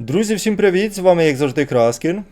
Друзі, всім привіт! З вами, як завжди, Краскін.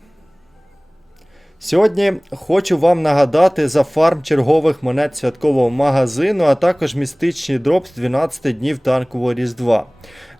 Сьогодні хочу вам нагадати за фарм чергових монет святкового магазину, а також містичний дроп з 12 днів танкового Різдва.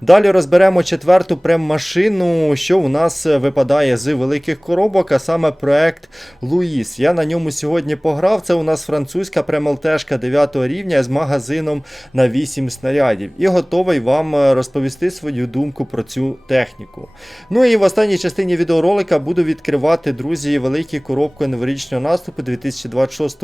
Далі розберемо четверту прем-машину, що у нас випадає з великих коробок, а саме проект Луїс. Я на ньому сьогодні пограв. Це у нас французька прем-ЛТшка 9 рівня з магазином на 8 снарядів. І готовий вам розповісти свою думку про цю техніку. Ну і в останній частині відеоролика буду відкривати, друзі, великі коробки новорічного наступу 2026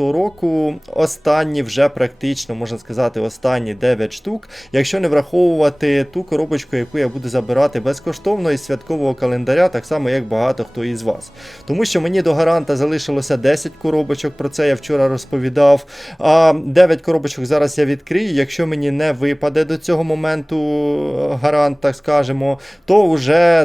року. Останні вже практично, можна сказати, останні 9 штук. Якщо не враховувати ту коробочку, яку я буду забирати безкоштовно із святкового календаря, так само як багато хто із вас. Тому що мені до гаранта залишилося 10 коробочок, про це я вчора розповідав. А 9 коробочок зараз я відкрию. Якщо мені не випаде до цього моменту е, гарант, так скажемо, то вже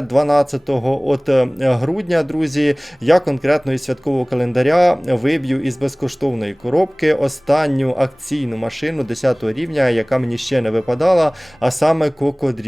12 от е, грудня, друзі, я конкретно із святкового календаря виб'ю із безкоштовної коробки останню акційну машину 10 рівня, яка мені ще не випадала, а саме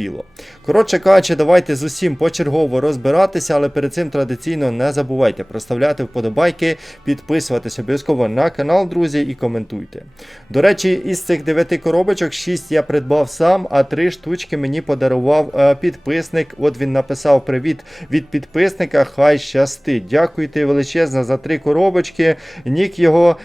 Кокодріло. Коротше кажучи, давайте з усім почергово розбиратися, але перед цим традиційно не забувайте проставляти вподобайки, підписуватись обов'язково на канал, друзі, і коментуйте. До речі, із цих 9 коробочок 6 я придбав сам, а 3 штучки мені подарував е, підписник. От він написав привіт від підписника. Хай щастить. Дякуйте величезно за 3 коробочки. Нік його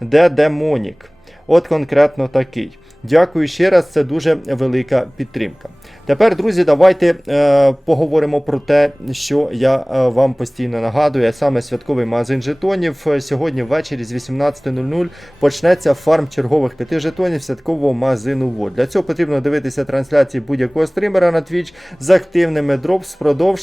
Дедемонік. От конкретно такий. Дякую ще раз, це дуже велика підтримка. Тепер, друзі, давайте е, поговоримо про те, що я е, вам постійно нагадую, саме святковий магазин жетонів. Сьогодні ввечері з 18.00 почнеться фарм чергових п'яти жетонів святкового магазину ВОД. Для цього потрібно дивитися трансляції будь-якого стрімера на Twitch з активними дропс впродовж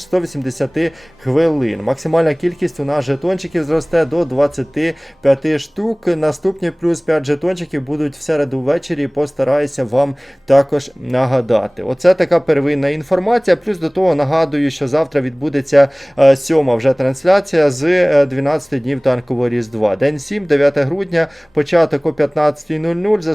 180 хвилин. Максимальна кількість у нас жетончиків зросте до 25 штук. Наступні плюс 5 жетончиків будуть в середу ввечері. Постараюся вам також нагадати. Оце така первинна інформація. Плюс до того нагадую, що завтра відбудеться е, сьома вже трансляція з е, 12 днів танкового Різдва. День 7, 9 грудня, початок о 15.00 за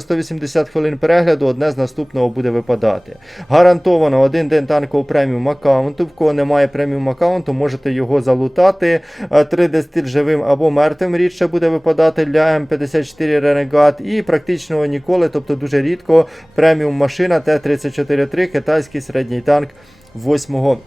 180 хвилин перегляду. Одне з наступного буде випадати. Гарантовано один день танкового преміум аккаунту. В кого немає преміум аккаунту, можете його залутати. 3D стиль живим або мертвим рідше буде випадати для М54 Renegade. І практично ніколи, тобто дуже рідко, преміум машина Т-34-3, китайський середній танк 8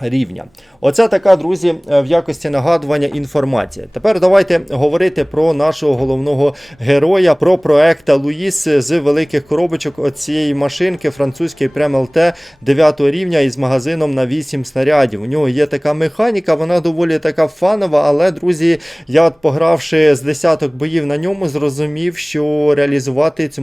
рівня. Оце така, друзі, е, в якості нагадування інформація. Тепер давайте говорити про нашого головного героя, про проект Луїс з великих коробочок оцієї машинки французький Прем ЛТ 9 рівня із магазином на 8 снарядів. У нього є така механіка, вона доволі така фанова, але, друзі, я от погравши з десяток боїв на ньому, зрозумів, що реалізувати цю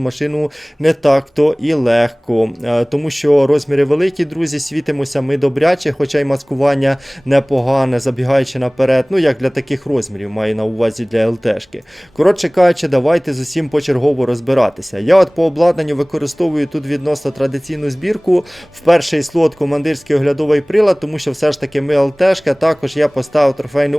машину не так-то і легко. Е, Тому що розміри великі, друзі, світимося ми добряче, хоча й маскування непогане, забігаючи наперед. Ну, як для таких розмірів, маю на увазі для ЛТшки. Коротше кажучи, давайте з усім почергово розбиратися. Я от по обладнанню використовую тут відносно традиційну збірку. В перший слот командирський оглядовий прилад, тому що все ж таки ми ЛТшка. Також я поставив трофейну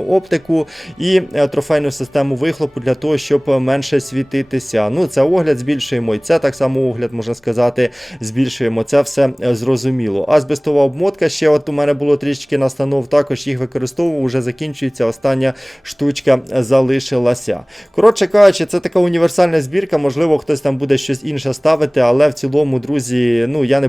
оптику і е, трофейну систему вихлопу для того, щоб менше світитися. Ну, це огляд збільшуємо, і це так само огляд, можна сказати, збільшуємо. Це все е, зрозуміло. Азбестова обмотка ще от у мене було трішки настанов, також їх використовував, вже закінчується. Остання штучка залишилася. Коротше кажучи, це така універсальна збірка. Можливо, хтось там буде щось інше ставити, але в цілому, друзі, ну я не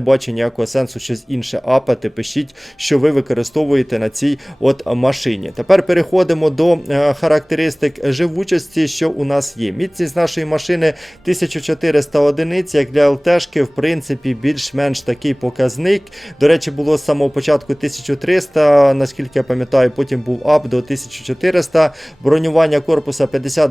бачу ніякого сенсу щось інше апати. Пишіть, що ви використовуєте на цій от машині. Тепер переходимо до е, характеристик живучості, що у нас є. Міцність нашої машини 1400 одиниць, як для ЛТшки, в принципі, більш-менш такий показник. До речі, було з самого початку 1300, наскільки я пам'ятаю, потім був ап до 1400. Бронювання корпуса 50,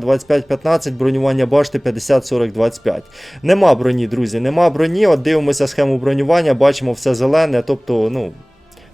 25, 15, бронювання башти 50, 40, 25. Нема броні, друзі, нема броні. От дивимося схему бронювання, бачимо все зелене, тобто, ну.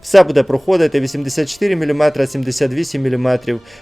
Все буде проходити 84 мм, 78 мм,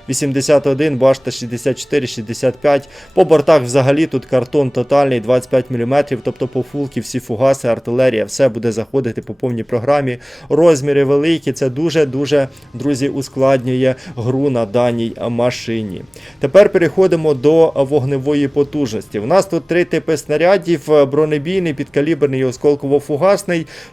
81, башта 64, 65. По бортах взагалі тут картон тотальний 25 мм, тобто по фулки всі фугаси, артилерія, все буде заходити по повній програмі. Розміри великі, це дуже-дуже, друзі, ускладнює гру на даній машині. Тепер переходимо до вогневої потужності. У нас тут три типи снарядів: бронебійний, підкаліберний і осколково-фугасний.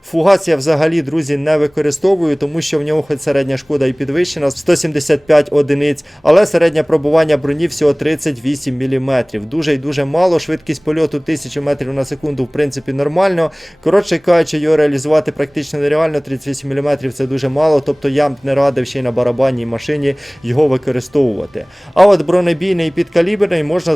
Фугас я взагалі, друзі, не використовую використовую, тому що в нього хоч середня шкода і підвищена 175 одиниць, але середнє пробування броні всього 38 мм. Дуже і дуже мало. Швидкість польоту 1000 метрів на секунду, в принципі, нормально. Коротше кажучи, його реалізувати практично нереально. 38 мм це дуже мало, тобто я б не радив ще й на барабанній машині його використовувати. А от бронебійний і підкаліберний можна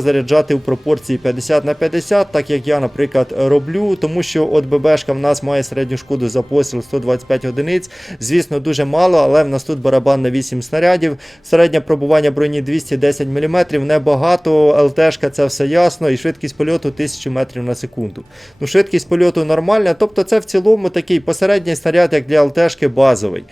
заряджати у пропорції 50 на 50, так як я, наприклад, роблю, тому що от ББшка в нас має середню шкоду за постріл 125 одиниць. Звісно, дуже мало, але в нас тут барабан на 8 снарядів. Середнє пробування броні 210 мм, небагато. ЛТшка це все ясно, і швидкість польоту 1000 метрів на секунду. Ну, швидкість польоту нормальна, тобто це в цілому такий посередній снаряд, як для ЛТшки, базовий.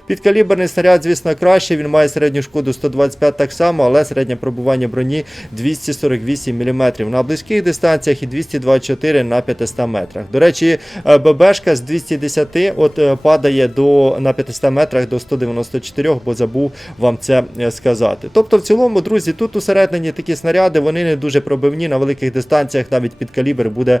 Підкаліберний снаряд, звісно, краще, він має середню шкоду 125 так само, але середнє пробування броні 248 мм на близьких дистанціях і 224 на 500 метрах. До речі, е, ББшка з 210 от е, падає до на 500 метрах до 194, бо забув вам це е, сказати. Тобто, в цілому, друзі, тут усередині такі снаряди, вони не дуже пробивні на великих дистанціях, навіть під калібр буде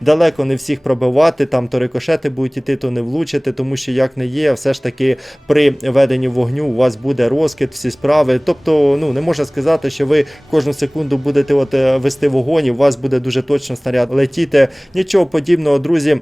далеко не всіх пробивати. Там то рикошети будуть іти, то не влучити, тому що як не є, все ж таки при веденні вогню у вас буде розкид, всі справи. Тобто, ну не можна сказати, що ви кожну секунду будете от е, вести вогонь, і у вас буде дуже точно снаряд летіти. Нічого подібного, друзі.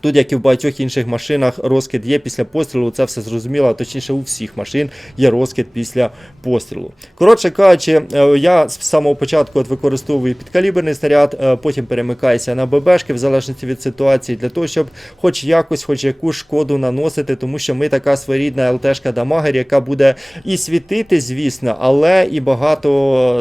Тут, як і в багатьох інших машинах, розкид є після пострілу, це все зрозуміло, точніше у всіх машин є розкид після пострілу. Коротше кажучи, е, я з самого початку от використовую підкаліберний снаряд, е, потім перемикаюся на ББшки, в залежності від ситуації, для того, щоб хоч якось, хоч якусь шкоду наносити, тому що ми така своєрідна ЛТшка дамагер, яка буде і світити, звісно, але і багато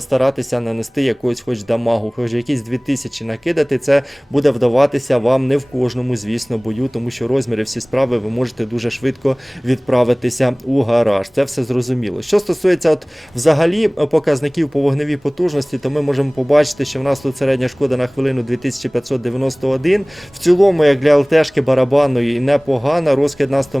старатися нанести якогось хоч дамагу, хоч якісь 2000 накидати, це буде вдаватися вам не в кожному, звісно, бою, тому що розміри всі справи ви можете дуже швидко відправитися у гараж. Це все зрозуміло. Що стосується от взагалі показників по вогневій потужності, то ми можемо побачити, що в нас тут середня шкода на хвилину 2591. В цілому, як для ЛТшки барабанної, непогана. Розкид на 100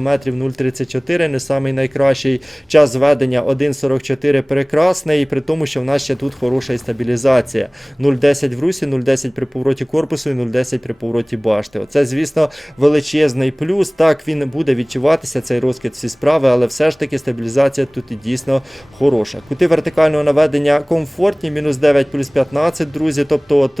метрів 0,34, не самий найкращий. Час зведення 1,44 прекрасний, і при тому, що в нас ще тут хороша і стабілізація. 0,10 в русі, 0,10 при повороті корпусу і 0,10 при повороті башти. Оце, звісно, величезний плюс. Так він буде відчуватися, цей розкид всі справи, але все ж таки стабілізація тут і дійсно хороша. Кути вертикального наведення комфортні, мінус 9 плюс 15, друзі. Тобто, от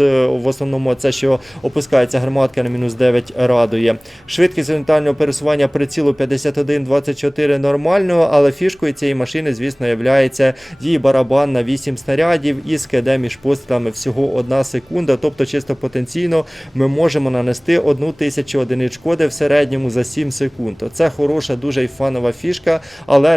е, в основному це, що опускається гарматка на мінус 9 радує. Швидкість горизонтального пересування прицілу 51-24 нормально, але фішкою цієї машини, звісно, є її барабан на 8 снарядів і скиде між пострілами всього 1 секунда. Тобто, чисто потенційно ми можемо нанести 1000 одиниць шкоди в середньому за 7 секунд. Це хороша, дуже і фанова фішка, але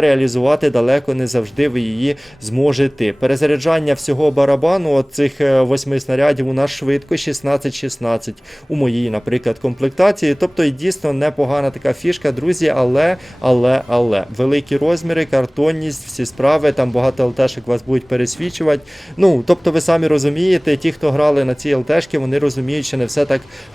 реалізувати далеко не завжди ви її зможете. Перезаряджання всього барабану от цих 8 снарядів у нас швидко 16-16 у моїй, наприклад, комплектації. Тобто і дійсно непогана така фішка, друзі, але, але, але великі розміри, картонність, всі справи, там багато ЛТшок вас будуть пересвічувати. Ну, тобто, ви самі розумієте, ті, хто грали на ці ЛТшки, вони розуміють, що не все так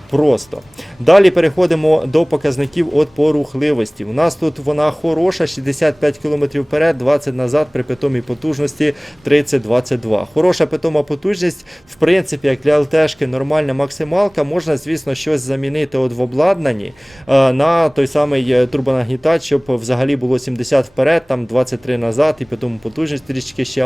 просто. Далі переходимо до показників от по рухливості. У нас тут вона хороша, 65 км вперед, 20 назад при питомій потужності 30-22. Хороша питома потужність, в принципі, як для ЛТшки нормальна максималка, можна, звісно, щось замінити от в обладнанні е, на той самий е, турбонагнітач, щоб взагалі було 70 вперед, там 23 назад, і питому потужність трішки ще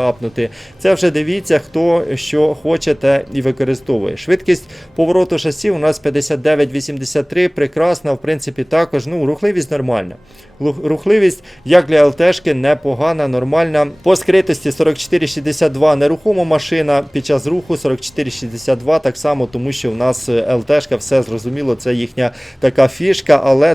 апнути. Це вже дивіться, хто що хочете і використовує. Швидкість повороту шасі у нас 59-83, прекрасна, в принципі, також. Ну, рухливість нормальна. Рухливість, як для ЛТшки, непогана, нормальна. По скритості 44,62 нерухома машина під час руху 44,62 так само, тому що в нас е, ЛТшка, все зрозуміло, це їхня така фішка. Але,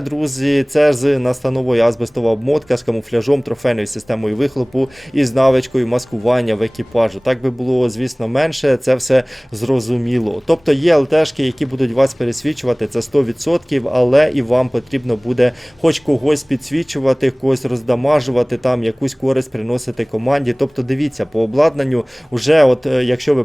друзі, це з настановою азбестова обмотка з камуфляжом, трофейною системою вихлопу і з навичкою маскування в екіпажу. Так би було, звісно, менше, це все зрозуміло. Тобто є ЛТшки, які будуть вас пересвічувати, це 100%, але і вам потрібно буде хоч когось підсвічувати, когось роздамажувати, там якусь користь приносити команді. Тобто дивіться, по обладнанню, вже от е, якщо ви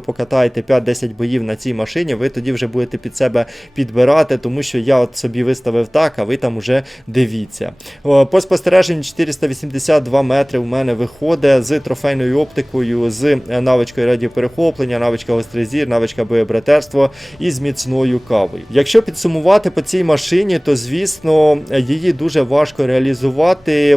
покатаєте 5-10 боїв на цій машині, ви тоді вже будете під себе підбирати, тому що я от собі виставив так, а ви там уже дивіться. По спостереженню 482 метри у мене виходить з трофейною оптикою, з е, навичкою радіоперехоплення, навичка гострий зір, навичка боєбратерство і з міцною кавою. Якщо підсумувати по цій машині, то звісно її дуже важко реалізувати.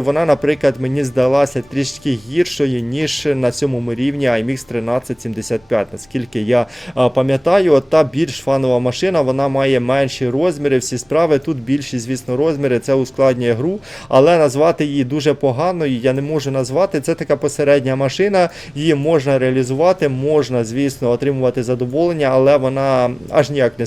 Вона, наприклад, мені здалася трішки гіршою, ніж на цьому рівні IMX 1375. Наскільки я пам'ятаю, та більш фанова машина, вона має менші розміри, всі справи. Тут більші, звісно, розміри, це ускладнює гру, але назвати її дуже поганою я не можу назвати. Це така посередня машина, її можна реалізувати, можна, звісно, отримувати задоволення, але вона аж ніяк не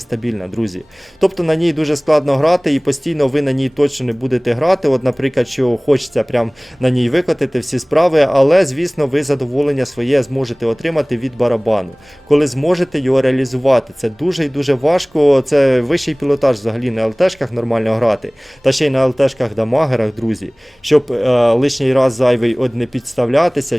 стабільна, друзі. Тобто на ній дуже складно грати, і постійно ви на ній точно не будете грати. От, наприклад, що хочеться прям на ній викотити всі справи, але, звісно, ви задоволення своє зможете отримати від барабану, коли зможете його реалізувати. Це дуже і дуже важко. Це вищий пілотаж взагалі на ЛТшках нормально грати. Та ще й на ЛТшках дамагерах, друзі, щоб е, лишній раз зайвий от не підставлятися,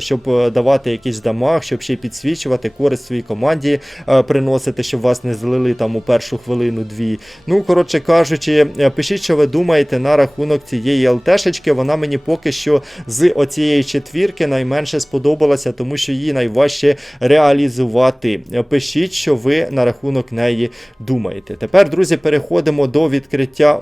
щоб е, давати якийсь дамаг, щоб ще й підсвічувати користь своїй команді, е, приносити, щоб вас не злили там у першу хвилину-дві. Ну, коротше кажучи, е, пишіть, що ви думаєте на рахунок цієї ЛТшечки. Вона мені поки що з оцієї четвірки найменше сподобалася, тому що її найважче реалізувати. Е, Пишіть, що ви на рахунок неї думаєте. Тепер, друзі, переходимо до відкриття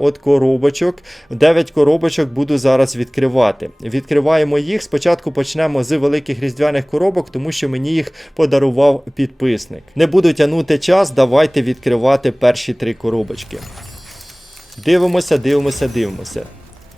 от коробочок. 9 коробочок буду зараз відкривати. Відкриваємо їх. Спочатку почнемо з великих різдвяних коробок, тому що мені їх подарував підписник. Не буду тягнути час, давайте відкривати перші три коробочки. Дивимося, дивимося, дивимося.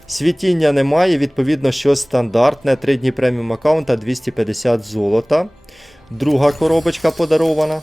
Світіння немає, відповідно, що стандартне. 3 дні преміум аккаунта 250 золота. Друга коробочка подарована.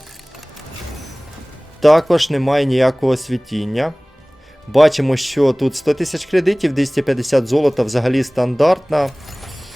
Також немає ніякого світіння. Бачимо, що тут 100 тисяч кредитів, 250 золота взагалі стандартна.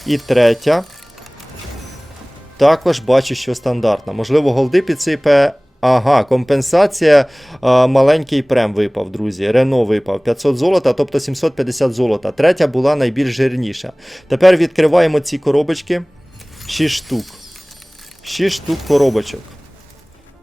І третя. Також бачу, що стандартна. Можливо, голди підсипе. Ага, компенсація. А, маленький прем випав, друзі. Рено випав. 500 золота, тобто 750 золота. Третя була найбільш жирніша. Тепер відкриваємо ці коробочки. 6 штук. 6 штук коробочок.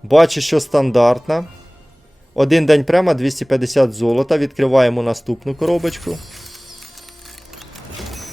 Бачу, що стандартна. Один день према 250 золота. Відкриваємо наступну коробочку.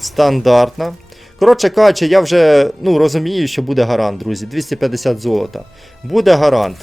Стандартна. Коротше кажучи, я вже ну, розумію, що буде гарант, друзі. 250 золота. Буде гарант.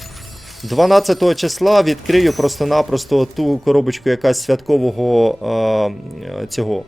12 числа відкрию просто-напросто ту коробочку якась святкового е, цього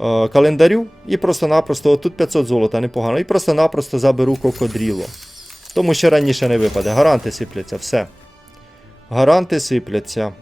е, календарю. І просто-напросто тут 500 золота, непогано. І просто-напросто заберу кокодріло. Тому що раніше не випаде. Гаранти сипляться, все. Гаранти сипляться.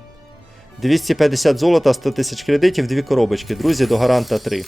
250 золота, 100 тисяч кредитів, дві коробочки. Друзі, до гаранта 3.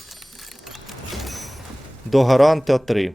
До гаранта 3.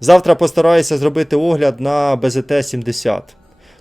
Завтра постараюся зробити огляд на БЗТ-70.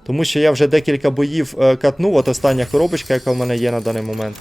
Тому що я вже декілька боїв е, катнув. От остання коробочка, яка в мене є на даний момент.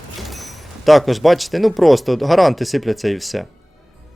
Також, бачите, ну просто гаранти сипляться і все.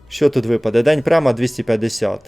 Що тут випаде? День прямо 250.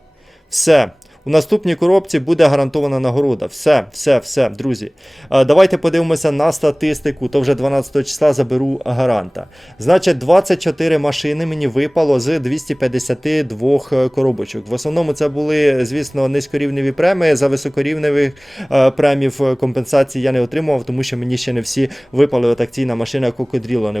Все. У наступній коробці буде гарантована нагорода. Все, все, все, друзі. Е, Давайте подивимося на статистику. То вже 12 числа заберу гаранта. Значить, 24 машини мені випало з 252 е, коробочок. В основному це були, звісно, низькорівневі премії. За високорівневих е, премів компенсації я не отримував, тому що мені ще не всі випали. От акційна машина Кокодріло не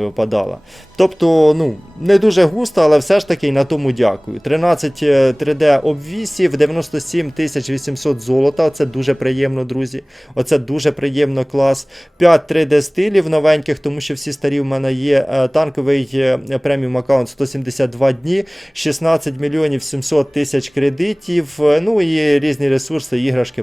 випадала. Тобто, ну, не дуже густо, але все ж таки на тому дякую. 13 е, 3D обвісів, 97 800 золота. Це дуже приємно, друзі. Оце дуже приємно клас. 5 3D стилів новеньких, тому що всі старі в мене є. Е, Танковий е, преміум аккаунт 172 дні, 16 мільйонів 700 тисяч кредитів. е, Ну і різні ресурси, іграшки,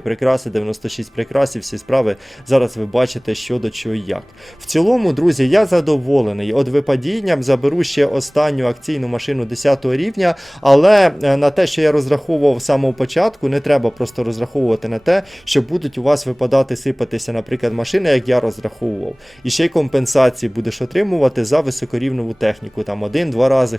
прикраси, 96 прикрасів, всі справи. Зараз ви бачите, що до чого і як. В цілому, друзі, я задоволений. От випадінням заберу ще останню акційну машину 10 рівня, але на те, що я розраховував з самого початку, не треба просто розраховувати на те, що будуть у вас випадати, сипатися, наприклад, машини, як я розраховував. І ще й компенсації будеш отримувати за високорівнову техніку, там один-два рази.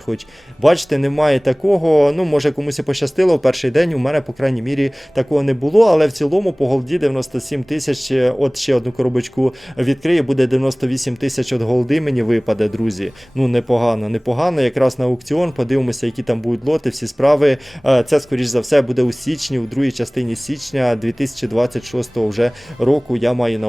Хоч бачите, немає такого. Ну, може комусь і пощастило в перший день. У мене, по крайній мірі, такого не було, але в цілому по голді 97 тисяч. От ще одну коробочку відкриє, буде 98 тисяч от голди мені випаде, друзі. Ну, непогано, непогано. Якраз на аукціон подивимося, які там будуть лоти, всі справи. Е, Це, скоріш за все, буде у січні, у другій частині січня 2026 вже року. Я маю на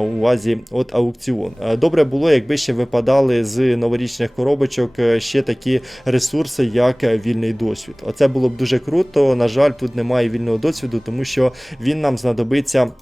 увазі от аукціон. Е, Добре було, якби ще випадали з новорічних коробочок е, ще такі ресурси, як е, вільний досвід. Оце було б дуже круто. На жаль, тут немає вільного досвіду, тому що він нам знадобиться.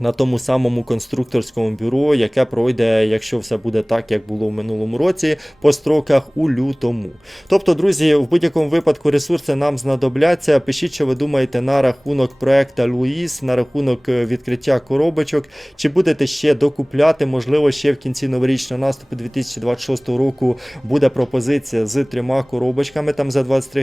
На тому самому конструкторському бюро, яке пройде, якщо все буде так, як було в минулому році, по строках у лютому. Тобто, друзі, в будь-якому випадку ресурси нам знадобляться. Пишіть, що ви думаєте на рахунок проекта Луїс, на рахунок е, відкриття коробочок. Чи будете ще докупляти? Можливо, ще в кінці новорічного наступу 2026 року буде пропозиція з трьома коробочками там за 23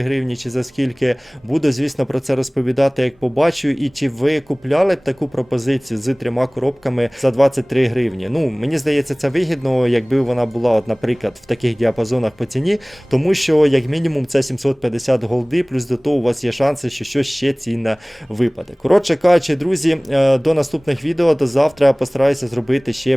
гривні чи за скільки. Буду, звісно, про це розповідати, як побачу. І чи ви купляли б таку пропозицію з трьома коробками за 23 гривні? Ну, мені здається, це вигідно, якби вона була, от, наприклад, в таких діапазонах по ціні, тому що, як мінімум, це 750 голди, плюс до того у вас є шанси, що щось ще цінне випаде. Коротше кажучи, друзі, е, до наступних відео, до завтра я постараюся зробити ще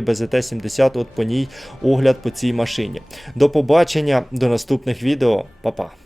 BZT-70, от по ній огляд по цій машині. До побачення, до наступних відео, Па-па.